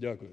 Дякую.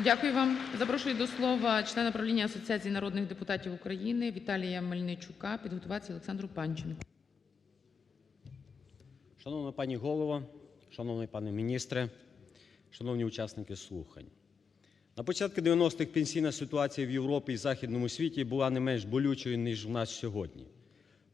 Дякую вам. Запрошую до слова члена правління Асоціації народних депутатів України Віталія Мельничука. Підготуватися Олександру Панченку. Шановна пані голово, шановний пане міністре, шановні учасники слухань. На початку 90-х пенсійна ситуація в Європі і Західному світі була не менш болючою, ніж у нас сьогодні.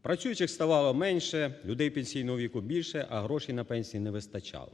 Працюючих ставало менше, людей пенсійного віку більше, а грошей на пенсії не вистачало.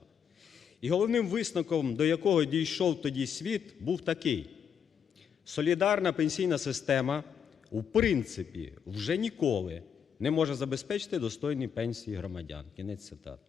І головним висновком, до якого дійшов тоді світ, був такий: солідарна пенсійна система, у принципі, вже ніколи не може забезпечити достойні пенсії громадян. Кінець цитати.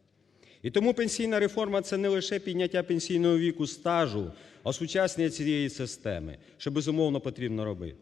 І тому пенсійна реформа це не лише підняття пенсійного віку стажу, а осучаснення цієї системи, що безумовно потрібно робити.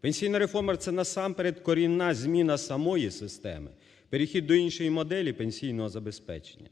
Пенсійна реформа це насамперед корінна зміна самої системи, перехід до іншої моделі пенсійного забезпечення.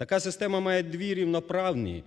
Така система має дві рівноправні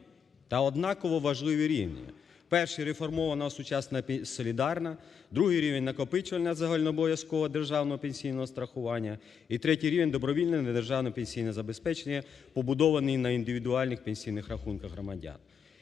та однаково важливі рівні. Перший реформована сучасна солідарна, другий рівень накопичувальна загальнообов'язкового державного пенсійного страхування і третій рівень добровільне недержавне пенсійне забезпечення, побудований на індивідуальних пенсійних рахунках громадян.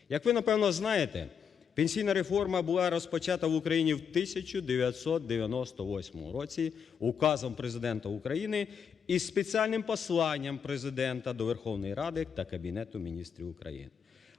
Як ви напевно знаєте, пенсійна реформа була розпочата в Україні в 1998 році указом президента України і спеціальним посланням президента до Верховної Ради та Кабінету міністрів України.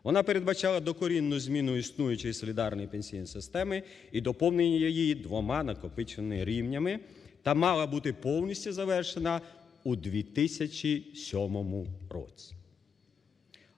Вона передбачала докорінну зміну існуючої солідарної пенсійної системи і доповнення її двома накопиченими рівнями та мала бути повністю завершена у 2007 році.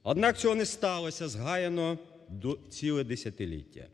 Однак цього не сталося згаяно ціле десятиліття.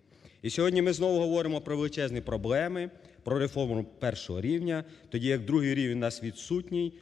І сьогодні ми знову говоримо про величезні проблеми, про реформу першого рівня, тоді як другий рівень у нас відсутній,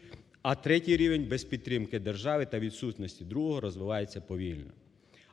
а третій рівень без підтримки держави та відсутності другого розвивається повільно.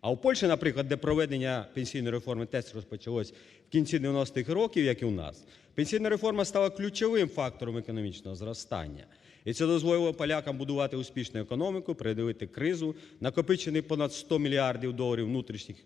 А у Польщі, наприклад, де проведення пенсійної реформи теж розпочалось в кінці 90-х років, як і у нас, пенсійна реформа стала ключовим фактором економічного зростання. І це дозволило полякам будувати успішну економіку, передивити кризу, накопичений понад 100 мільярдів доларів внутрішніх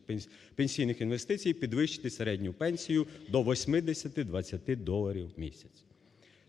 пенсійних інвестицій, підвищити середню пенсію до 80-20 доларів в місяць.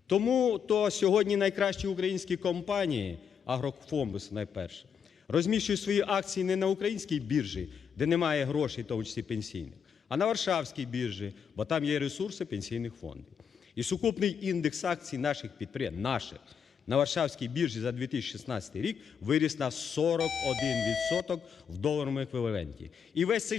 Тому то сьогодні найкращі українські компанії, Агрофомбус найперше, розміщують свої акції не на українській біржі, де немає грошей, в тому числі пенсійних, а на Варшавській біржі, бо там є ресурси пенсійних фондів. І сукупний індекс акцій наших підприємств, наших, на Варшавській біржі за 2016 рік виріс на 41% в доларовому еквіваленті. І весь цей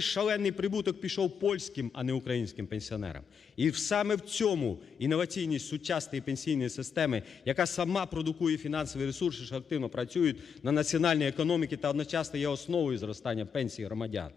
шалений прибуток пішов польським, а не українським пенсіонерам. І саме в цьому інноваційність сучасної пенсійної системи, яка сама продукує фінансові ресурси, що активно працюють на національній економіці та одночасно є основою зростання пенсій громадян.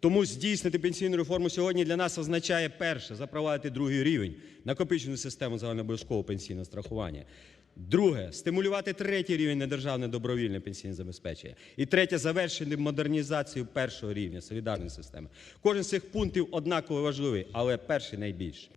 Тому здійснити пенсійну реформу сьогодні для нас означає перше запровадити другий рівень накопичену систему загальнообов'язкового пенсійного страхування. Друге стимулювати третій рівень недержавне добровільне пенсійне забезпечення. І третє завершити модернізацію першого рівня солідарної системи. Кожен з цих пунктів однаково важливий, але перший найбільший.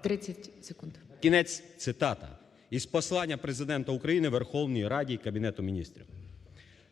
30 секунд. Кінець цитата із послання президента України Верховній Раді і Кабінету міністрів.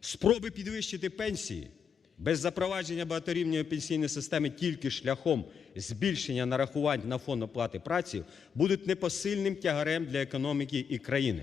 Спроби підвищити пенсії без запровадження багаторівневої пенсійної системи тільки шляхом збільшення нарахувань на фонд оплати праці будуть непосильним тягарем для економіки і країни.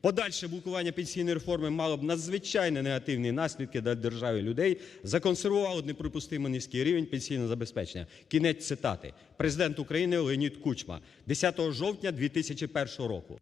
Подальше блокування пенсійної реформи мало б надзвичайно негативні наслідки для держави людей, законсервувало б неприпустимо низький рівень пенсійного забезпечення. Кінець цитати. Президент України Леонід Кучма, 10 жовтня 2001 року.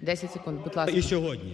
10 секунд, будь ласка. І сьогодні.